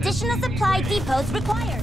Additional supply depots required.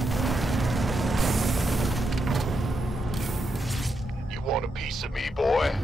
You want a piece of me, boy?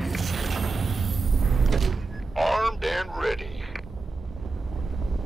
Armed and ready.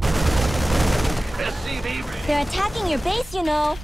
SCV ready. They're attacking your base, you know.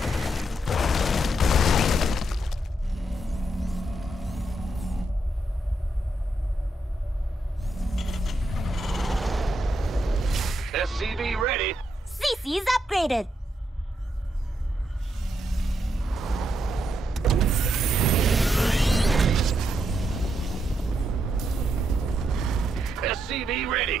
UAV ready.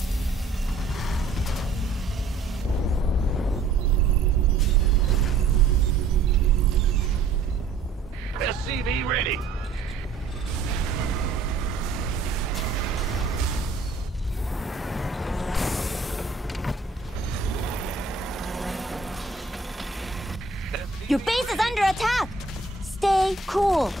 cool.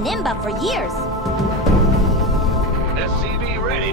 been IMBA for years. SCV ready.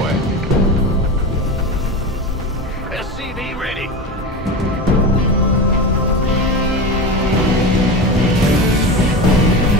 SCV. SCV ready.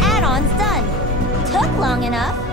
Add-on's done. Took long enough.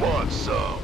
Complete. Want some?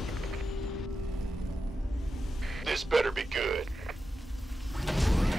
This better be good.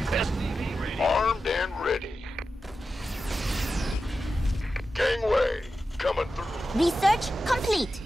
SCV ready. Armed and ready. Gangway coming through. Research complete.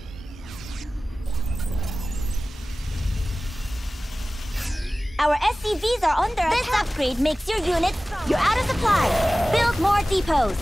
Our SCVs are under this attack. upgrade makes your units... You're out of supply. Build more depots.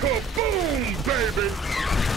Kaboom, baby!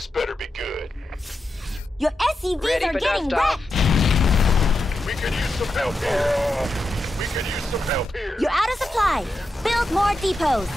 This better be good. Your SCVs Ready are getting wrecked. We could use some help here. We could use some help here. You're out of supply. Build more depots.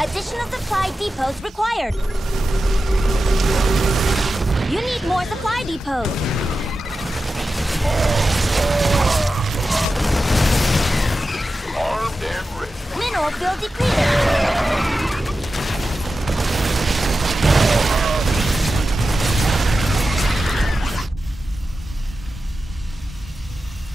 Additional supply depots required. You need more supply depots. Armed and ready. Mineral field depleted.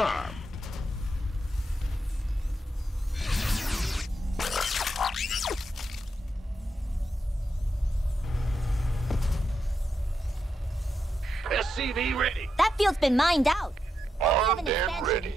Time. SCV ready. That field's been mined out. Armed an and ready.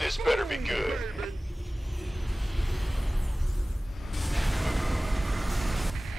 This better be good.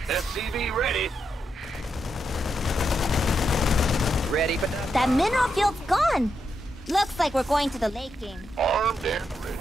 SCV ready. Ready for dust. That mineral field's gone. Looks like we're going to the late game. Armed and ready.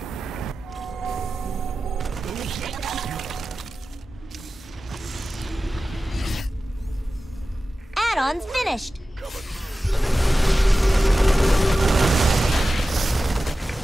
Add-ons finished. Coming.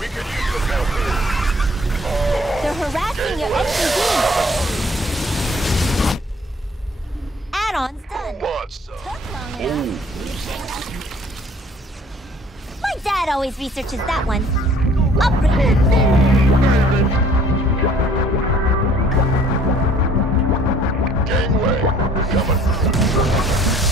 We could use some help here. They're harassing your SCV. Add-ons Took. My dad always researches that one.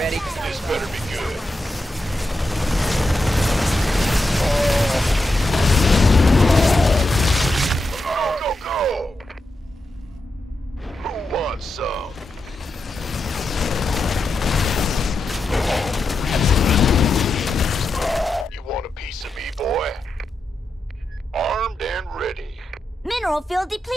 Ready. This better be good.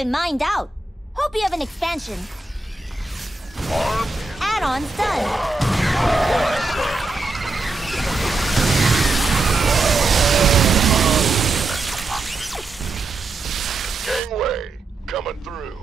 Been mined out. Hope you have an expansion. Add-ons done. Gangway, coming through.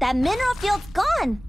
That mineral field's gone.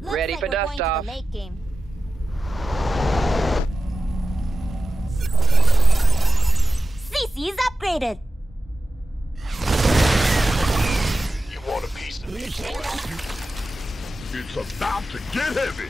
Looks Ready like for dust to the off. Late game. CC is upgraded. You want a piece of me. It's about to get heavy.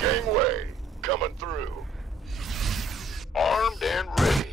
Gangway, coming through. Armed and ready.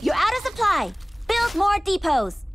You're out of supply. Build more depots.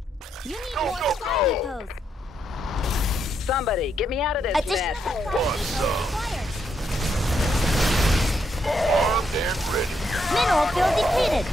You need Go, more go, supply go. depots. Somebody, get me out of this Additional mess. supply What's depots up? required. Armed and ready. Mineral field depleted.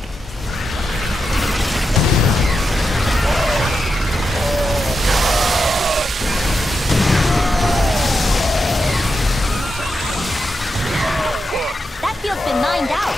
That field's been mined out.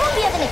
Hope you have an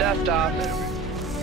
Ready for dust off.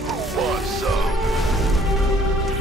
Who wants some?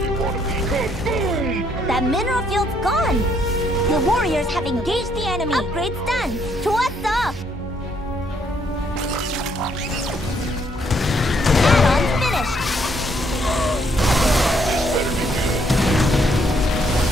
You want a piece? Kaboom! That mineral field's gone. Your warriors have engaged the enemy. Upgrades done. To what's up? Add-ons finished. This better be good.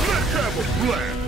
Let's have a blast.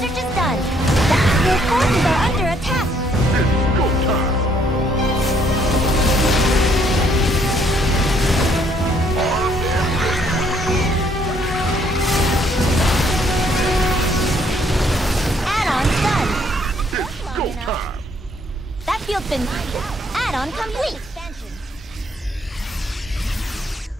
Done. Forces are under attack. It's go time. Add-ons done. It's go time. That field's been. Add-on complete.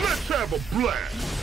Let's have a blast.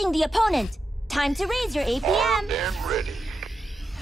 Engaging the opponent. Time to raise your Armed APM. and ready.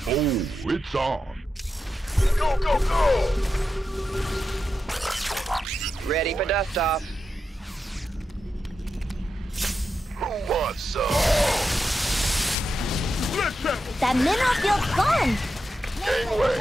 Oh, it's on. Go, go, go! Ready for dust off. Who wants some? Let's have That mineral field's gone. Gangway,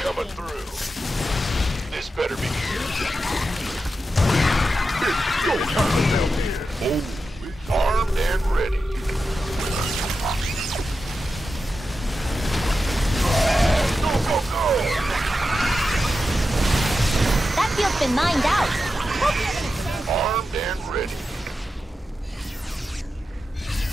coming through. This better be good. It's go time down here. Oh, it's Armed and ready. Go, go, go! That field's been mined out. Armed and ready.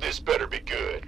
This better be good.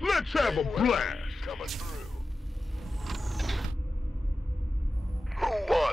Let's have a blast. Coming through.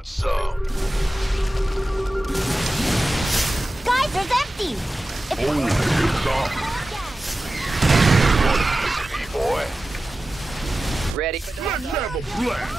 Who wants some? Geyser's empty. If Oh, it's on. Piece me, boy. Ready Let's have a blast.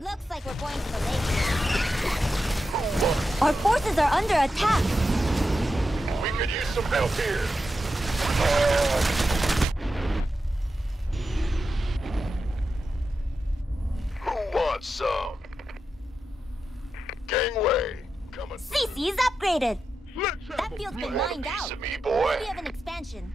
Looks like we're going to the lake. Our forces are under attack. We could use some help here. Who wants some? Gangway, coming. CC is upgraded. Let's That a field's been mined out. of me, boy. We have an expansion.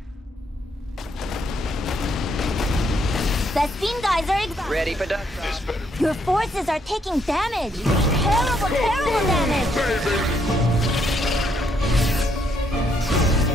Vespene geyser exhausted. Ready for dust This be Your forces are taking damage. Terrible, terrible damage. Baby!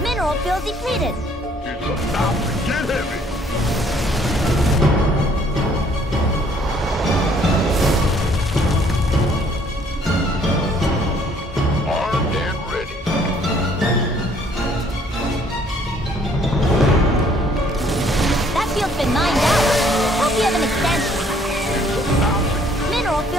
Mineral field depleted. It's about to get heavy.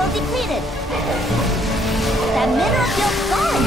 Mineral depleted. That mineral field's gone.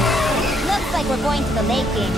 Looks like we're going to the late game.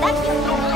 That field's gone.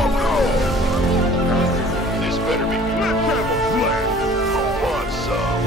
This better be have a blast. Who wants some?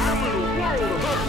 I'm in a world of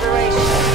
hurt.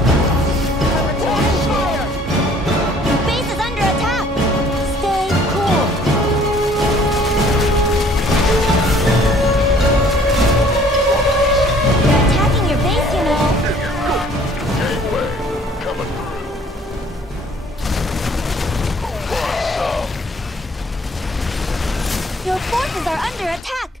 Forces are under attack.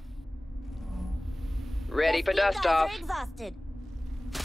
Ready for Vespene dust off. Exhausted.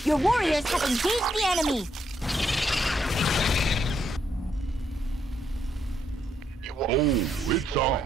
Your warriors have engaged the enemy. Oh, it's on.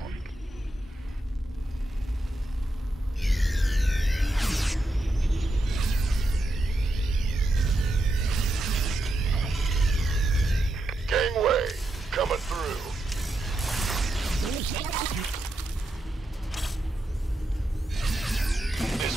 gangway coming through.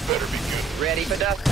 Better be good. Ready for dust.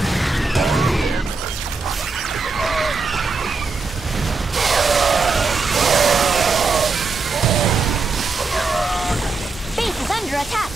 Base is under attack.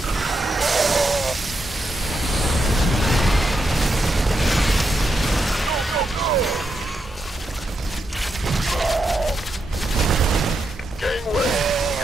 Gangway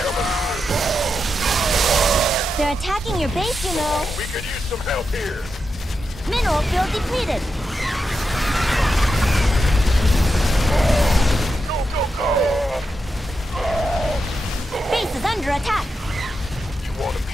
coming They're attacking your base, you know. We could use some help here. Mineral field depleted. Go, go, go! Base is under attack. You want a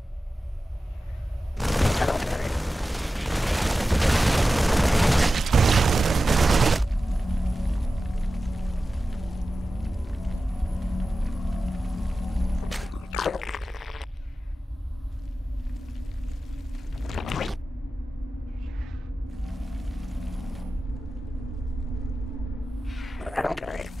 piece of me?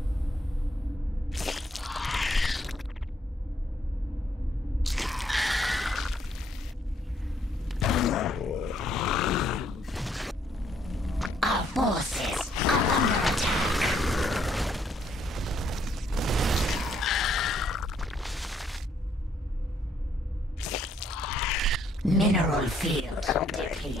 Mineral field depleted.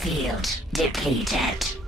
field depleted.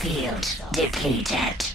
Field depleted.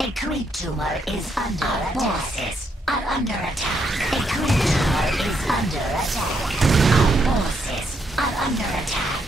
A creep tumor is under Our attack. Bosses are under attack. A creep tumor is under attack. Our bosses are under attack.